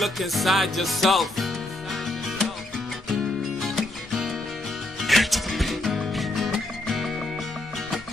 Look inside yourself.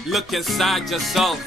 Look inside yourself.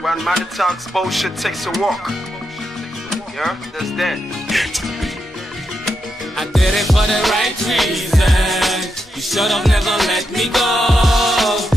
When money talks, bullshit takes a walk. Yeah, that's that. I did it for the right reason. You should have never let me go.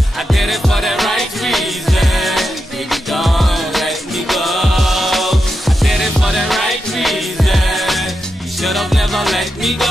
Never let me go.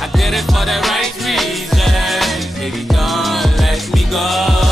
I did it for the right reason. Baby, don't let me go.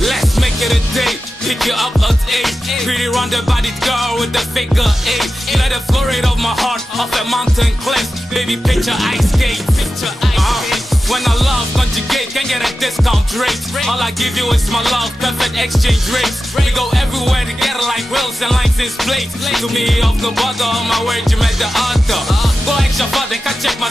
Let's make it a date. Pick you up at eight. Pretty rounded bodied girl with the figure eight. Let the flow rate of my heart off a mountain cliff. Baby, picture ice skate. Picture ice uh-huh. skate. When I love conjugate, can get a discount rate. All I give you is my love, perfect exchange rates. We go everywhere together like wheels and license plates. To me, off the bother, on my word, you met the author. Go extra far, they can check my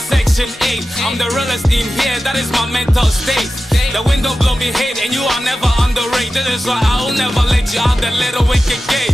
section 8. I'm the realest in here, that is my mental state. The window blow me hate, and you are never underrated. That is why I will never let you out the little wicked gate.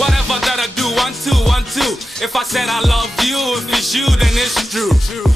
Whatever that I do, one, two, one, two. If I said I love you, if it's you, then it's true.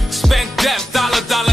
Spend death, dollar, dollar.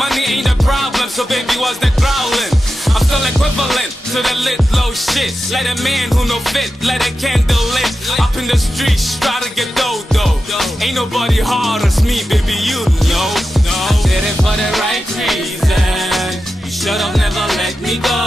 Money ain't a problem, so baby, was the growling? I'm still equivalent to the lit low shit. Let a man who no fit, let a candle lit. Up in the streets, try to get dough though. Ain't nobody hard as me, baby, you know. I did it for the right reason. You should have never let me go.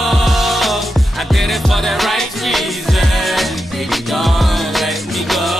I did it for the right reason. Baby, don't let me go.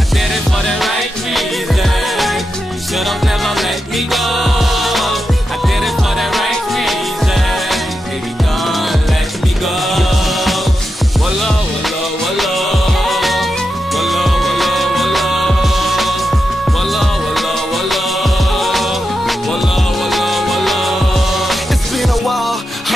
I did it for the right reason. You should have never let me go.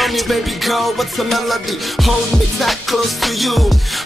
Honey, baby girl, what's the melody? Hold me tight, close to you.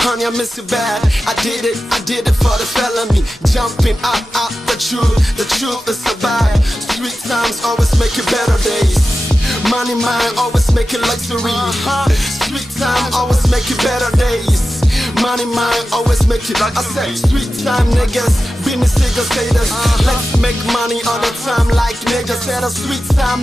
Honey, I miss you bad. I did it, I did it for the felony. Jumping up, out the truth. The truth is so bad. Sweet times always make it better days. Money, mine, always make it luxury. Uh-huh. Sweet time, always make it better days. Money, mine, always make it like I said. Sweet time, niggas, business niggas, haters. Uh-huh. Let's make money all the time like niggas. Said a sweet time,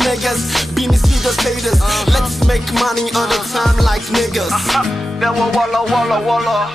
niggas, business niggas, haters. Let's make money all the time like niggas. Uh-huh. That wa- walla walla walla.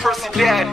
Percy dad.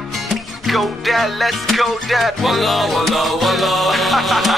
Go dad, let's go dad. Wallo, wallo, wallo.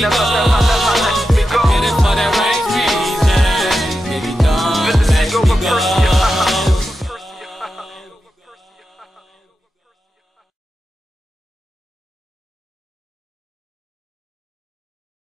Never